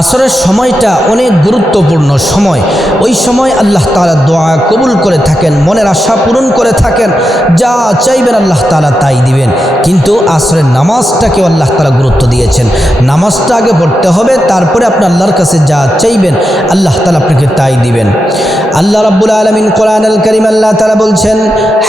আসরের সময়টা অনেক গুরুত্বপূর্ণ সময়। ওই সময় আল্লাহ তালা দোয়া কবুল করে থাকেন, মনের আশা পূরণ করে থাকেন, যা চাইবেন আল্লাহ তালা তাই দিবেন। কিন্তু আসরের নামাজটাকেও আল্লাহ তালা গুরুত্ব দিয়েছেন। নামাজটা আগে পড়তে হবে, তারপরে আপনি আল্লাহর কাছে যা চাইবেন, আল্লাহ তালা আপনাকে তাই দিবেন। আল্লাহ রাব্বুল আলমিন কোরআন আল করিম আল্লাহ তালা বলছেন,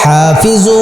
হাফিজু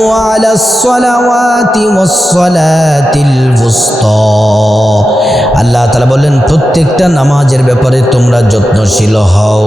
আল্লাহ তালা বললেন, প্রত্যেকটা নামাজের ব্যাপারে তোমরা যত্নশীল হও,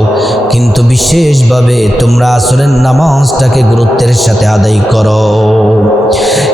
কিন্তু বিশেষভাবে তোমরা আসরের নামাজটাকে গুরুত্বের সাথে আদায় করো।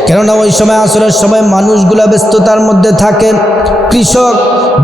কেননা ওই সময় আসরের সময় মানুষগুলা ব্যস্ততার মধ্যে থাকে। কৃষক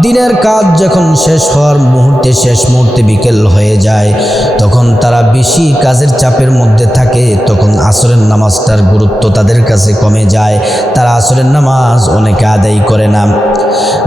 দিনের কাজ যখন শেষ হওয়ার মুহূর্তে শেষ মুহূর্তে বিকেল হয়ে যায়, তখন তারা বেশি কাজের চাপের মধ্যে থাকে, তখন আসরের নামাজটার গুরুত্ব তাদের কাছে কমে যায়। তারা আসরের নামাজ অনেকে আদায় করে না।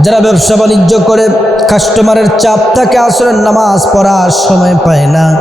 যারা ব্যবসা বাণিজ্য করে, কাস্টমারের চাপ থাকে, আসরের নামাজ পড়ার সময় পায় না।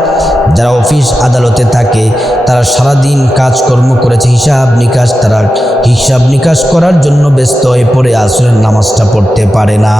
যারা অফিস আদালতে থাকে, তারা সারাদিন কাজকর্ম করেছে, হিসাব নিকাশ, তারা হিসাব নিকাশ করার জন্য ব্যস্ত হয়ে পড়ে, আসরের নামাজটা পড়তে পারে না।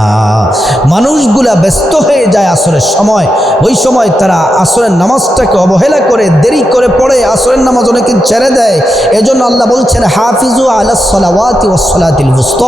মানুষগুলা ব্যস্ত হয়ে যায় আসরের সময়। ওই সময় তারা আসরের নামাজটাকে অবহেলা করে, দেরি করে পড়ে, আসরের নামাজ অনেকে ছেড়ে দেয়। এজন্য আল্লাহ বলছেন, হাফিজু আলাহ সালাওয়াতি ওসলাতিল বুস্ত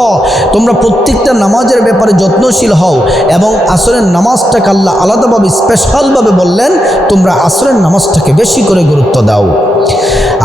তোমরা প্রত্যেকটা নামাজের ব্যাপারে যত্নশীল হও এবং আসরের নামাজটাকে আল্লাহ আলাদাভাবে স্পেশালভাবে বললেন, তোমরা আসরের নামাজটাকে বেশি করে গুরুত্ব দাও।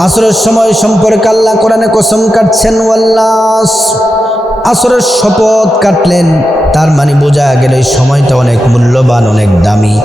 আসরের সময় সম্পর্কে আল্লাহ কোরআনে কসম কাটছেন, ওয়াল্লাস। আসরের শপথ কাটলেন, তার মানে বোঝা গেল এই সময়টা অনেক মূল্যবান, অনেক দামি।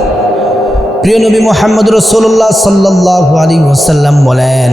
প্রিয় নবী মোহাম্মদ রসুল্লাহ সাল্লাহ আলী ওসাল্লাম বলেন,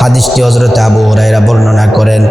হাদিসটি হজরত আবু হরাইরা বর্ণনা করেন,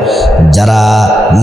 যারা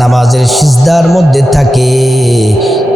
নামাজের সিজদার মধ্যে থাকে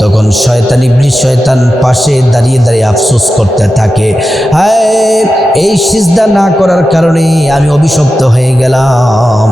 তখন শয়তান ইবলিশ শয়তান পাশে দাঁড়িয়ে দাঁড়িয়ে আফসোস করতে থাকে। হায়, এই সিজদা না করার কারণে আমি অভিশপ্ত হয়ে গেলাম।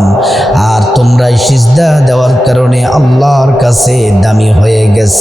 আর তোমরা এই সিজদা দেওয়ার কারণে আল্লাহর কাছে দামি হয়ে গেছ।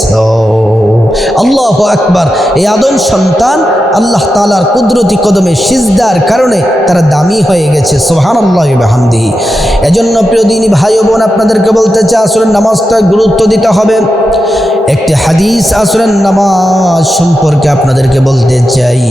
আল্লাহ আকবার। এই আদম সন্তান আল্লাহ তালার কুদরতি কদমে সিজদার কারণে তারা দামি হয়ে গেছে। সোহান আল্লাহ হামদি এজন্য প্রিয় দিনী ভাই বোন, আপনাদেরকে বলতে চাই আসলে নামাজটা গুরুত্ব দিতে হবে। একটি হাদিস আসরের নামাজ সম্পর্কে আপনাদেরকে বলতে চাই।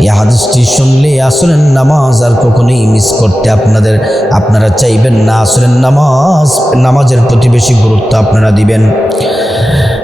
এই হাদিসটি শুনলে আসরের নামাজ আর কখনোই মিস করতে আপনাদের, আপনারা চাইবেন না। আসরের নামাজ, নামাজের প্রতি বেশি গুরুত্ব আপনারা দিবেন।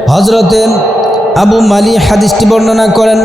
হজরতে আবু মালি হাদিসটি বর্ণনা করেন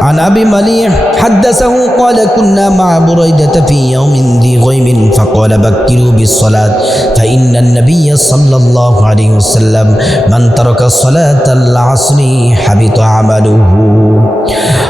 عن أبي مليح حدثه قال كنا مع بريدة في يوم ذي غيم فقال بكروا بالصلاة فإن النبي صلى الله عليه وسلم من ترك صلاة العصر حبط عمله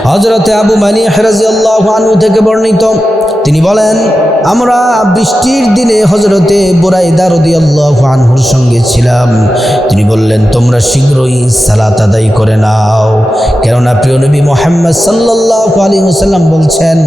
হজরতে আবু মালিহ রাজিয়াল্লাহ আনহু থেকে বর্ণিত তিনি বলেন আমরা বৃষ্টির দিনে হজরতে বোরাইদা রদিয়াল্লাহ আনহুর সঙ্গে ছিলাম। তিনি বললেন, তোমরা শীঘ্রই সালাত আদায় করে নাও। কেননা প্রিয় নবী মোহাম্মদ সাল্লাহ আলী হোসাল্লাম বলছেন,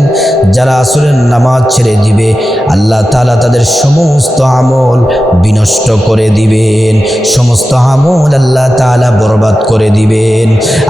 যারা আসরের নামাজ ছেড়ে দিবে, আল্লাহ তালা তাদের সমস্ত আমল বিনষ্ট করে দিবেন। সমস্ত আমল আল্লাহ তালা বরবাদ করে দিবেন।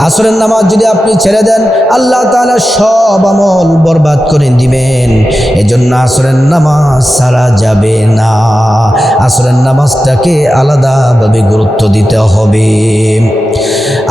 আসরের নামাজ যদি আপনি ছেড়ে দেন, আল্লাহ তালা সব আমল বরবাদ করে দিবেন। এজন্য আসরের নামাজ সারা যাবে না। আসরের নামাজটাকে আলাদাভাবে গুরুত্ব দিতে হবে।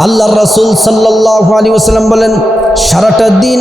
আল্লাহ রাসুল সাল্লাহ আলী ওসাল্লাম বলেন, সারাটা দিন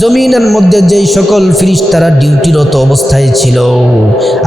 জমিনের মধ্যে যেই সকল ফিরিস্তারা ডিউটিরত অবস্থায় ছিল,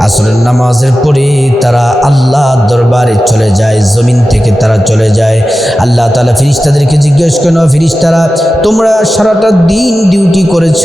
আসরের নামাজের পরে তারা আল্লাহ দরবারে চলে যায়, জমিন থেকে তারা চলে যায়। আল্লাহ তালা ফিরিস্তাদেরকে জিজ্ঞেস করেন ফিরিস্তারা, তোমরা সারাটা দিন ডিউটি করেছ?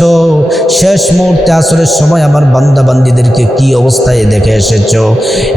শেষ মুহূর্তে আসরের সময় আমার বান্দা বান্দিদেরকে কি অবস্থায় দেখে এসেছ?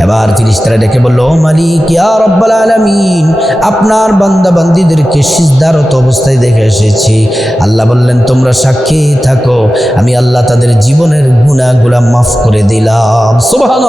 এবার ফিরিস্তারা ডেকে বলল মালিক, ইয়া রব্বাল আলামিন, আপনার বান্দা বান্দিদেরকে সিজদারত অবস্থায় দেখে এসেছি। আল্লাহ বললেন, তোমরা সাক্ষী থাকো। আমি আল্লাহ তাদের জীবনের গুণাগুলা মাফ করে দিলাম। সুবাহান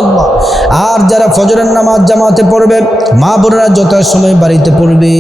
আর যারা ফজরের নামাজ জামাতে পড়বে, মা বোনেরা যথার সময় বাড়িতে পড়বে,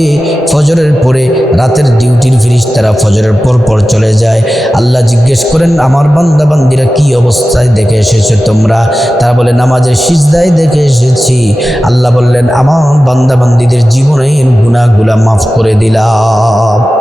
ফজরের পরে রাতের ডিউটির ফিরিস তারা ফজরের পর পর চলে যায়। আল্লাহ জিজ্ঞেস করেন, আমার বান্দা বান্দিরা কি অবস্থায় দেখে এসেছে তোমরা? তারা বলে, নামাজের সিজদায় দেখে এসেছি। আল্লাহ বললেন, আমার বান্দা বান্দিদের জীবনের গুণাগুলা মাফ করে দিলাম।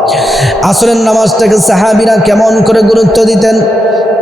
আসরের নামাজটাকে সাহাবিরা কেমন করে গুরুত্ব দিতেন?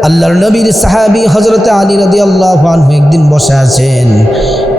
আল্লাহর নবীর সাহাবি হজরতে আলী রদি আল্লাহ একদিন বসে আছেন।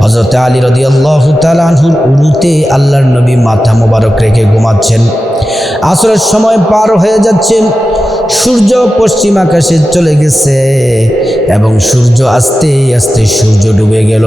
হজরতে আলী রদি আল্লাহ তালাহুর উরুতে আল্লাহর নবী মাথা মোবারক রেখে ঘুমাচ্ছেন। আসরের সময় পার হয়ে যাচ্ছে সূর্য পশ্চিম আকাশে চলে গেছে এবং সূর্য আস্তে আস্তে সূর্য ডুবে গেল।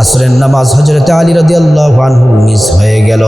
আসরের নামাজ হজরত আলী রদি আল্লাহ মিস হয়ে গেল।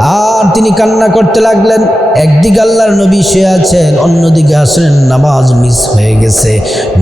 আর তিনি কান্না করতে লাগলেন, একদিকে আল্লাহর নবী সে আছেন, অন্যদিকে আসরের নামাজ মিস হয়ে গেছে।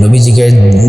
নবীজিকে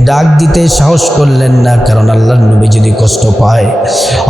ডাক দিতে সাহস করলেন না, কারণ আল্লাহর নবী যদি কষ্ট পায়।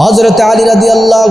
হজরত আলী রাদি আল্লাহ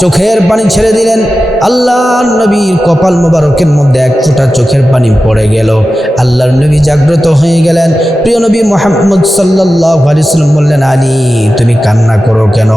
চোখের পানি ছেড়ে দিলেন আল্লাহ নবীর কপাল মোবারকের মধ্যে এক ফোঁটা চোখের পানি পড়ে গেল। আল্লাহর নবী জাগ্রত হয়ে গেলেন। প্রিয় নবী মোহাম্মদ সাল্লাহ আলিয়াল্লাম বললেন, আলী, তুমি কান্না করো কেন?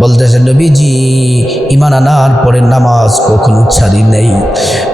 বলতেছে নবীজি ইমান আনার পরে নামাজ কখনো ছাড়ি নেই।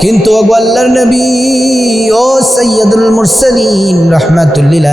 কিন্তু আল্লাহর নবী, ও সৈয়দুল মুরসালিন রহমাতুল্লিল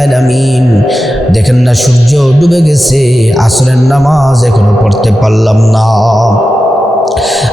দেখেন না সূর্য ডুবে গেছে, আসরের নামাজ এখনও পড়তে পারলাম না।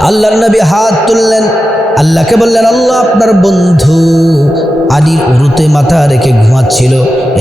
আল্লাহর নবী হাত তুললেন। আল্লাহকে বললেন আল্লাহ আপনার বন্ধু আলীর উরুতে মাথা রেখে ঘুমাচ্ছিল।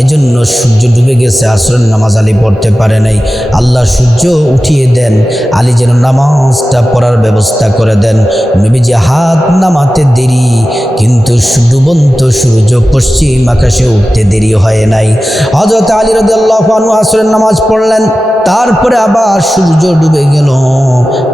এজন্য সূর্য ডুবে গেছে, আসরের নামাজ আলী পড়তে পারে নাই। আল্লাহ সূর্য উঠিয়ে দেন, আলী যেন নামাজটা পড়ার ব্যবস্থা করে দেন। নবীজি হাত নামাতে দেরি, কিন্তু ডুবন্ত সূর্য পশ্চিম আকাশে উঠতে দেরি হয় নাই। হজরত আলী আল্লাহ আসরের নামাজ পড়লেন, তারপরে আবার সূর্য ডুবে গেল।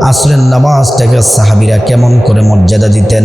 আসরের নামাজটাকে সাহাবিরা কেমন করে মর্যাদা দিতেন?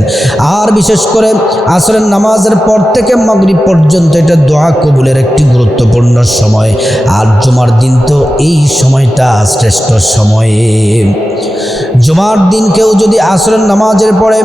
আর বিশেষ করে আসরের নামাজের পর থেকে মাগরিব পর্যন্ত এটা দোয়া কবুলের একটি গুরুত্বপূর্ণ সময়। আর জুমার দিন তো এই সময়টা শ্রেষ্ঠ সময়ে। জুমার দিন কেউ যদি আসরের নামাজের পরে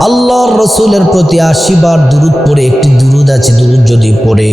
আল্লাহর রসুলের প্রতি আশিবার দূরত পড়ে একটি আছে দুরুদ যদি পড়ে,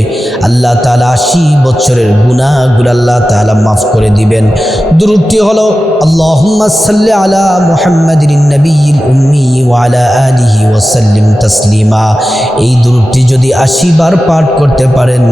আল্লাহ তালা আশি বছরের গুণাগুলো আল্লাহ তালা মাফ করে দিবেন। দুরুদটি হলো আলা ওয়ালা আলিহি এই দুরুদটি যদি আশিবার পাঠ করতে পারেন,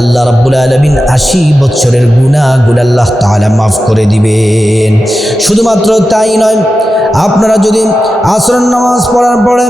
আল্লাহ রাব্বুল আলমিন আশি বছরের গুণাগুলো আল্লাহ তালা মাফ করে দিবেন। শুধুমাত্র তাই নয় আপনারা যদি আসরের নামাজ পড়ার পরে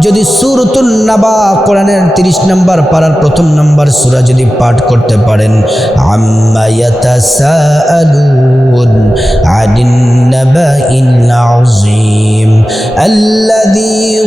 যদি সুরতুন নাবা কোরআনের তিরিশ নম্বর পাড়ার প্রথম নম্বর সুরা যদি পাঠ করতে পারেন নাবাইল আযীম, আল্লাযী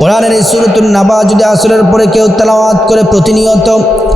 কোরআনের এই সুরতুন নাবা যদি আসরের পরে কেউ তেলাওয়াত করে প্রতিনিয়ত,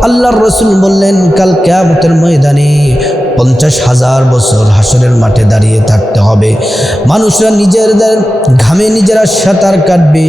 আল্লাহর রসুল বললেন, কাল কেয়ামতের ময়দানে পঞ্চাশ হাজার বছর হাসরের মাঠে দাঁড়িয়ে থাকতে হবে। মানুষরা নিজেদের ঘামে নিজেরা সাঁতার কাটবে,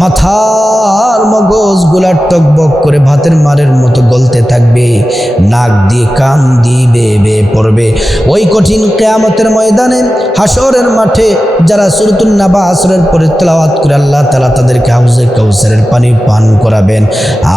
মাথার মগজ গোলার টকবক করে ভাতের মারের মতো গলতে থাকবে, নাক দিয়ে কান দিয়ে বেয়ে বেয়ে পড়বে। ওই কঠিন কেয়ামতের ময়দানে হাসরের মাঠে যারা সুরতুল নাবা আসরের পরে তেলাওয়াত করে আল্লাহ তালা তাদেরকে হাউজে কৌসারের পানি পান করাবেন।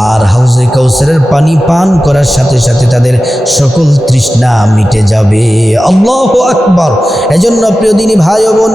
আর হাউজে কৌসারের পানি পান করার সাথে সাথে তাদের সকল তৃষ্ণা মিটে যাবে। আল্লাহ আকবর। এজন্য প্রিয় দিনী ভাই বোন,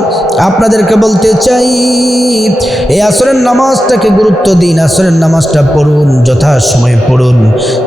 আপনাদেরকে বলতে চাই, এই আসরের নামাজটাকে গুরুত্ব দিন, আসরের নামাজটা পড়ুন যথা সময়ে পড়ুন,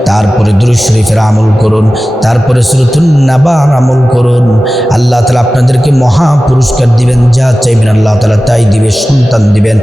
তারপরে দুরুদ শরীফের আমল করুন, তারপরে সুরতুন নাবার আমল করুন। আল্লাহ তালা আপনাদেরকে মহা পুরস্কার দিবেন, যা চাইবেন আল্লাহ তালা তাই দিবে, সন্তান দিবেন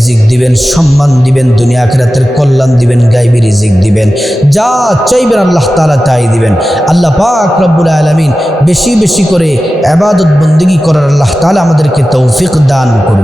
রিজিক দিবেন, সম্মান দিবেন, দুনিয়া আখেরাতের কল্যাণ দিবেন, গাইবি রিজিক দিবেন। যা চাইবেন আল্লাহ তালা তাই দিবেন। আল্লাহ পাক রব্বুল আলমিন বেশি বেশি করে আবাদত বন্দিগি করার আল্লাহ তালা আমাদেরকে তৌফিক দান করুন।